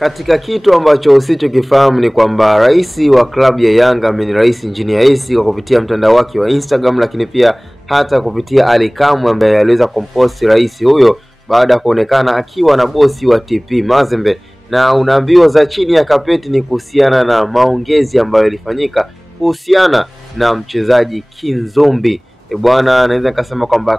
Katika kitu ambacho usichokifahamu ni kwamba rais wa klabu ya Yanga ni Rais Engineer Hersi kwa kupitia mtandao wake wa Instagram, lakini pia hata kupitia Ali Kamwe ambaye aliweza kumposti rais huyo baada ya kuonekana akiwa na bosi wa TP Mazembe, na unaambiwa za chini ya kapeti ni kuhusiana na maongezi ambayo yalifanyika kuhusiana na mchezaji Kinzumbi. E bwana, naweza nikasema kwamba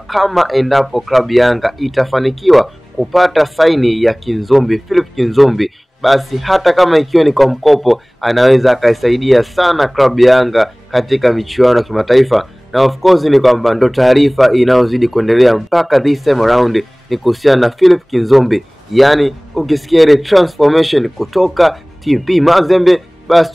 kama endapo klabu Yanga itafanikiwa kupata saini ya Kinzombi, Philip Kinzombi, basi hata kama ikiwa ni kwa mkopo, anaweza akaisaidia sana klabu Yanga katika michuano ya kimataifa, na of course ni kwamba ndo taarifa inayozidi kuendelea mpaka this time around ni kuhusiana na Philip Kinzombi. Yaani ukisikia ile transformation kutoka TP Mazembe, basi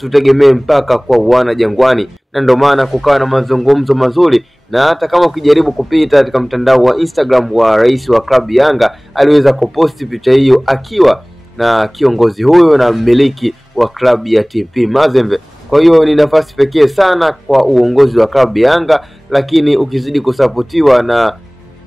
tutegemee mpaka kwa wana Jangwani, na ndio maana kukawa na mazungumzo mazuri. Na hata kama ukijaribu kupita katika mtandao wa Instagram wa rais wa klabu Yanga aliweza kuposti picha hiyo akiwa na kiongozi huyo na mmiliki wa klabu ya TP Mazembe. Kwa hiyo ni nafasi pekee sana kwa uongozi wa klabu Yanga, lakini ukizidi kusapotiwa na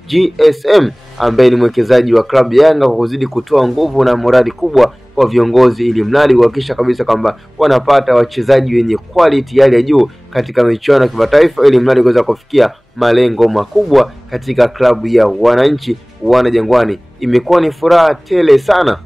GSM ambaye ni mwekezaji wa klabu Yanga kwa kuzidi kutoa nguvu na morali kubwa kwa viongozi ili mradi kuhakikisha kabisa kwamba wanapata wachezaji wenye quality hali ya juu katika michuano ya kimataifa ili mradi kuweza kufikia malengo makubwa katika klabu ya wananchi wana Jangwani. Imekuwa ni furaha tele sana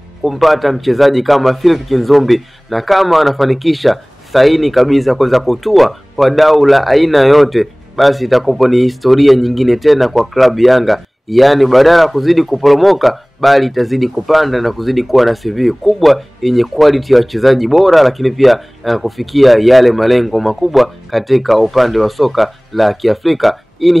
kumpata mchezaji kama Philip Kinzombi, na kama anafanikisha saini kabisa kuweza kutua kwa dau la aina yoyote, basi itakopo ni historia nyingine tena kwa klabu Yanga yaani badala ya kuzidi kuporomoka bali itazidi kupanda na kuzidi kuwa na CV kubwa yenye quality ya wachezaji bora, lakini pia uh, kufikia yale malengo makubwa katika upande wa soka la Kiafrika. Hii ni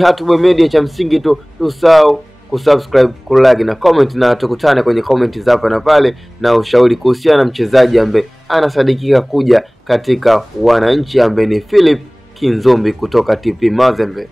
Hatubwe Media, cha msingi tu tusahau kusubscribe, kulike na comment, na tukutane kwenye comment za hapa na pale na ushauri kuhusiana na mchezaji ambaye anasadikika kuja katika wananchi ambaye ni Philip Kinzumbi kutoka TP Mazembe.